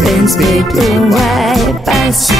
Ben's big blue and white bus.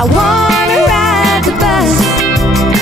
I wanna ride the bus,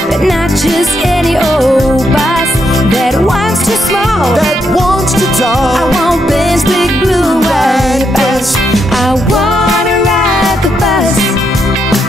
but not just any old bus that one's too small. That wants to I want Ben's big blue and white bus. I wanna ride the bus,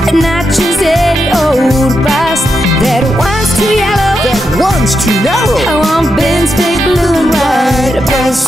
but not just any old bus that one's too yellow. That one's too narrow. I want Ben's big blue and white bus.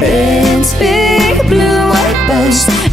Ben's big blue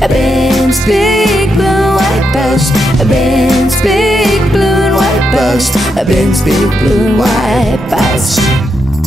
bus. Ben's big blue and white bus. Ben's big blue and white bus. Ben's big blue and white bus.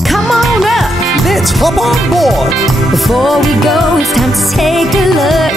Come on up. Let's hop on board. Before we go, it's time to take a look.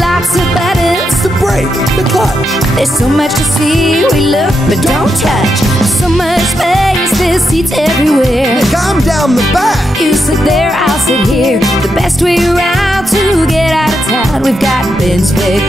Lots of buttons. The brake, the clutch. There's so much to see. We look but don't touch. So much space. There's seats everywhere. Come down the back. You sit there, I'll sit here. The best way around We've got big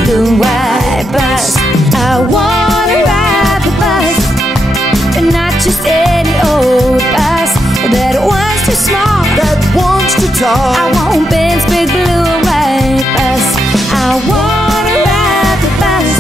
blue and white bus. I wanna ride the bus, and not just any old bus. That one's too small. That wants to I want Ben's big blue and white bus. I wanna ride the bus,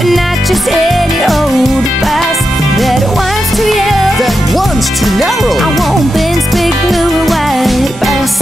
and not just any old bus. That one's too yellow. That one's too narrow. I want Ben's big blue and white bus.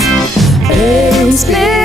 Ben's big blue and white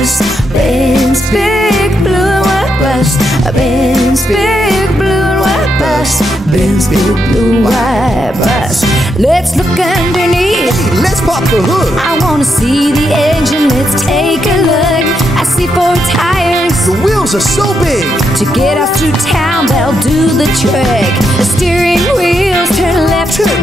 bus. Ben's big blue and white bus. Ben's big blue and white bus. Ben's big blue and white bus. Let's look underneath. Let's pop the hood. I wanna see the engine. Let's take a look. I see four tires. The wheels are so big. To get us through town, they'll do the trick. The steering wheels turn left Turn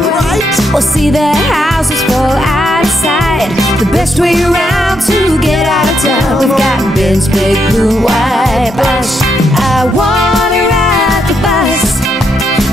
right. We'll see the houses fall sight. The best way around to get out of town. We've got Ben's big blue white bus. I wanna ride the bus,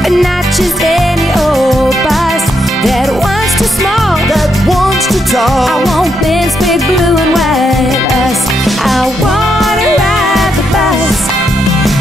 but not just any old bus. That one's too small. That wants to I want Ben's big blue and white bus. I wanna ride the bus,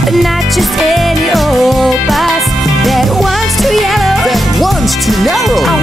but not just any old bus. That one's too yellow. That one's too narrow. I